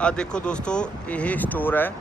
ਆ ਦੇਖੋ ਦੋਸਤੋ, ਇਹ ਸਟੋਰ ਹੈ।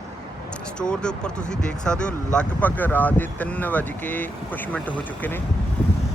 ਸਟੋਰ ਦੇ ਉੱਪਰ ਤੁਸੀਂ ਦੇਖ ਸਕਦੇ ਹੋ, ਲਗਭਗ ਰਾਤ ਦੇ 3 ਵਜੇ ਕੇ ਕੁਝ ਮਿੰਟ ਹੋ ਚੁੱਕੇ ਨੇ।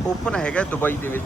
ਓਪਨ ਹੈਗਾ ਦੁਬਈ ਦੇ ਵਿੱਚ।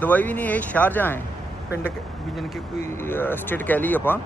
ਦੁਬਈ ਵੀ ਨਹੀਂ, ਇਹ ਸ਼ਾਰਜਾ ਹੈ। ਪਿੰਡ ਕ- ਵੀ ਜਾਣੀ ਕਿ ਕੋਈ ਸਟੇਟ ਕਹਿ ਲਈ ਆਪਾਂ।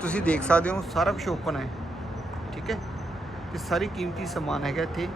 ਤੁਸੀਂ ਦੇਖ ਸਕਦੇ ਹੋ, ਸਾਰਾ ਕੁਝ ਓਪਨ ਹੈ। ਠੀਕ ਹੈ? ਤੇ ਸਾਰੀ ਕੀਮਤੀ ਸਮਾਨ ਹੈਗਾ ਇੱਥੇ।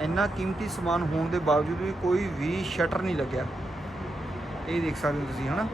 ਇੰਨਾ ਕੀਮਤੀ ਸਮਾਨ ਹੋਣ ਦੇ ਬਾਵਜੂਦ ਵੀ ਕੋਈ ਵੀ ਸ਼ਟਰ ਨਹੀਂ ਲੱਗਿਆ। ਇਹ ਦੇਖ ਸਕਦੇ ਹੋ ਤੁਸੀਂ, ਹਨਾ?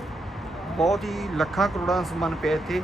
ਬਹੁਤ ਹੀ ਲੱਖਾਂ ਕਰੋੜਾਂ ਦਾ ਸਮਾਨ ਪਿਆ ਇੱਥੇ,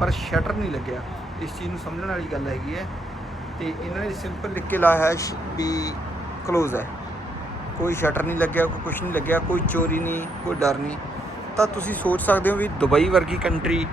ਪਰ ਸ਼ਟਰ ਨਹੀਂ ਲੱਗਿਆ। ਇਸ ਚੀਜ਼ ਨੂੰ ਸਮਝਣ ਵਾਲੀ ਗੱਲ ਹੈਗੀ ਹੈ। ਤੇ ਇਹਨਾਂ ਨੇ ਸਿੰਪਲ ਲਿਖ ਕੇ ਲਾਇਆ ਹੈ ਸ਼- ਵੀ ਕਲੋਜ਼ ਹੈ। ਕੋਈ ਸ਼ਟਰ ਨਹੀਂ ਲੱਗਿਆ, ਕੋਈ ਕੁਝ ਨਹੀਂ ਲੱਗਿਆ, ਕੋਈ ਚੋਰੀ ਨਹੀਂ, ਕੋਈ ਡਰ ਨਹੀਂ। ਤਾਂ ਤੁਸੀਂ ਸੋਚ ਸਕਦੇ ਹੋ ਵੀ ਦੁਬਈ ਵਰਗੀ ਕੰਟਰੀ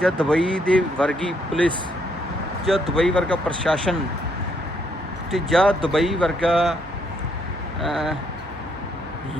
ਜਾਂ ਦੁਬਈ ਦੇ ਵਰਗੀ ਪੁਲਿਸ ਜਾਂ ਦੁਬਈ ਵਰਗਾ ਪ੍ਰਸ਼ਾਸਨ ਤੇ ਜਾਂ ਦੁਬਈ ਵਰਗਾ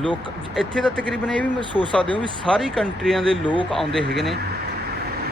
ਲੋਕ ਇੱਥੇ ਤਾਂ ਤਕਰੀਬਨ ਇਹ ਵੀ ਮੈਂ ਸੋਚ ਸਕਦੇ ਹੋ ਵੀ ਸਾਰੀ ਕੰਟਰੀਆਂ ਦੇ ਲੋਕ ਆਉਂਦੇ ਹੈਗੇ ਨੇ।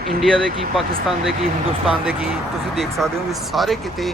ਇੰਡੀਆ ਦੇ ਕੀ, ਪਾਕਿਸਤਾਨ ਦੇ ਕੀ, ਹਿੰਦੁਸਤਾਨ ਦੇ ਕੀ, ਤੁਸੀਂ ਦੇਖ ਸਕਦੇ ਹੋ ਵੀ ਸਾਰੇ ਕਿਤੇ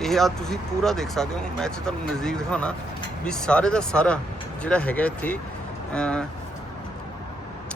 ਇਹ ਆ, ਤੁਸੀਂ ਪੂਰਾ ਦੇਖ ਸਕਦੇ ਹੋ। ਮੈਂ ਇੱਥੇ ਤੁਹਾਨੂੰ ਨਜ਼ਦੀਕ ਦਿਖਾਉਣਾ ਵੀ ਸਾਰੇ ਦਾ ਸਾਰਾ ਜਿਹੜਾ ਹੈਗਾ ਇੱਥੇ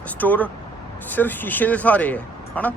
ਸਟੋਰ ਸਿਰਫ ਸ਼ੀਸ਼ੇ ਦੇ ਸਹਾਰੇ ਹੈ, ਹਨਾ?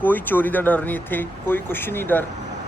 ਕੋਈ ਚੋਰੀ ਦਾ ਡਰ ਨਹੀਂ ਇੱਥੇ, ਕੋਈ ਕੁਛ ਨਹੀਂ ਡਰ।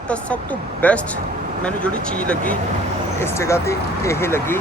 ਤਾਂ ਸਭ ਤੋਂ ਬੈਸਟ ਮੈਨੂੰ ਜਿਹੜੀ ਚੀਜ਼ ਲੱਗੀ, ਇਸ ਜਗ੍ਹਾ ਤੇ ਇਹ ਲੱਗੀ।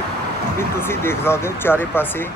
ਵੀ ਤੁਸੀਂ ਦੇਖ ਸਕਦੇ ਹੋ ਚਾਰੇ ਪਾਸੇ,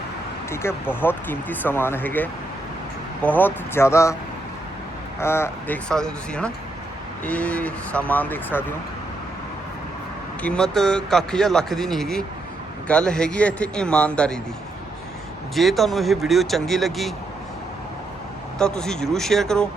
ਠੀਕ ਹੈ, ਬਹੁਤ ਕੀਮਤੀ ਸਮਾਨ ਹੈਗਾ। ਬਹੁਤ ਜ਼ਿਆਦਾ ਦੇਖ ਸਕਦੇ ਹੋ ਤੁਸੀਂ, ਹਨਾ? ਇਹ ਸਮਾਨ ਦੇਖ ਸਕਦੇ ਹੋ। ਕੀਮਤ ਕੱਖ ਜਾਂ ਲੱਖ ਦੀ ਨਹੀਂ ਹੈਗੀ। ਗੱਲ ਹੈਗੀ ਹੈ ਇੱਥੇ ਇਮਾਨਦਾਰੀ ਦੀ। ਜੇ ਤੁਹਾਨੂੰ ਇਹ ਵੀਡੀਓ ਚੰਗੀ ਲੱਗੀ, ਤਾਂ ਤੁਸੀਂ ਜਰੂਰ ਸ਼ੇਅਰ ਕਰੋ।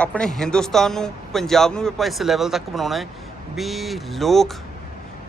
ਆਪਣੇ ਹਿੰਦੁਸਤਾਨ ਨੂੰ, ਪੰਜਾਬ ਨੂੰ ਵੀ ਆਪਾਂ ਇਸ ਲੈਵਲ ਤੱਕ ਬਣਾਉਣਾ ਹੈ ਵੀ ਲੋਕ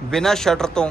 ਬਿਨਾਂ ਸ਼ਟਰ ਤੋਂ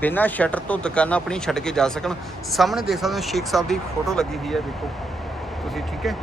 ਬਿਨਾਂ ਸ਼ਟਰ ਤੋਂ ਦੁਕਾਨਾਂ ਆਪਣੀ ਛੱਡ ਕੇ ਜਾ ਸਕਣ। ਸਾਹਮਣੇ ਦੇਖ ਸਕਦੇ ਹੋ ਸ਼ੇਖ ਸਾਹਿਬ ਦੀ ਫੋਟੋ ਲੱਗੀ ਹੋਈ ਹੈ, ਦੇਖੋ। ਤੁਸੀਂ ਠੀਕ ਹੈ?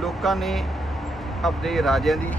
ਲੋਕਾਂ ਨੇ ਆਪਣੇ ਰਾਜਿਆਂ ਦੀ,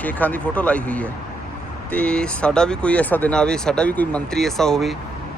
ਸ਼ੇਖਾਂ ਦੀ ਫੋਟੋ ਲਾਈ ਹੋਈ ਹੈ। ਤੇ ਸਾਡਾ ਵੀ ਕੋਈ ਐਸਾ ਦਿਨ ਆਵੇ, ਸਾਡਾ ਵੀ ਕੋਈ ਮੰਤਰੀ ਐਸਾ ਹੋਵੇ,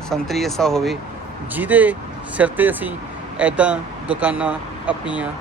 ਸੰਤਰੀ ਐਸਾ ਹੋਵੇ, ਜਿਹਦੇ ਸਿਰ ਤੇ ਅਸੀਂ ਐਦਾਂ ਦੁਕਾਨਾਂ ਆਪਣੀਆਂ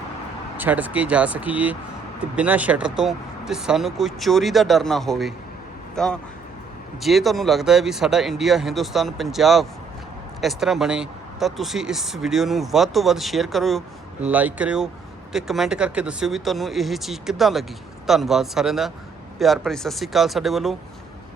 ਛੱਡ ਕੇ ਜਾ ਸਕੀਏ ਤੇ ਬਿਨਾਂ ਸ਼ਟਰ ਤੋਂ ਤੇ ਸਾਨੂੰ ਕੋਈ ਚੋਰੀ ਦਾ ਡਰ ਨਾ ਹੋਵੇ, ਤਾਂ ਜੇ ਤੁਹਾਨੂੰ ਲੱਗਦਾ ਹੈ ਵੀ ਸਾਡਾ ਇੰਡੀਆ, ਹਿੰਦੁਸਤਾਨ, ਪੰਜਾਬ ਇਸ ਤਰ੍ਹਾਂ ਬਣੇ, ਤਾਂ ਤੁਸੀਂ ਇਸ ਵੀਡੀਓ ਨੂੰ ਵੱਧ ਤੋਂ ਵੱਧ ਸ਼ੇਅਰ ਕਰਿਓ, ਲਾਈਕ ਕਰਿਓ ਤੇ ਕਮੈਂਟ ਕਰਕੇ ਦੱਸਿਓ ਵੀ ਤੁਹਾਨੂੰ ਇਹ ਚੀਜ਼ ਕਿੱਦਾਂ ਲੱਗੀ। ਧੰਨਵਾਦ ਸਾਰਿਆਂ ਦਾ। ਪਿਆਰ ਭਰੀ ਸਤਿ ਸ੍ਰੀ ਅਕਾਲ ਸਾਡੇ ਵੱਲੋਂ।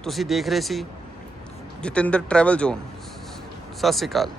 ਤੁਸੀਂ ਦੇਖ ਰਹੇ ਸੀ ਜਤਿੰਦਰ ਟਰੈਵਲ ਜ਼ੋਨ। ਸਤਿ ਸ੍ਰੀ ਅਕਾਲ।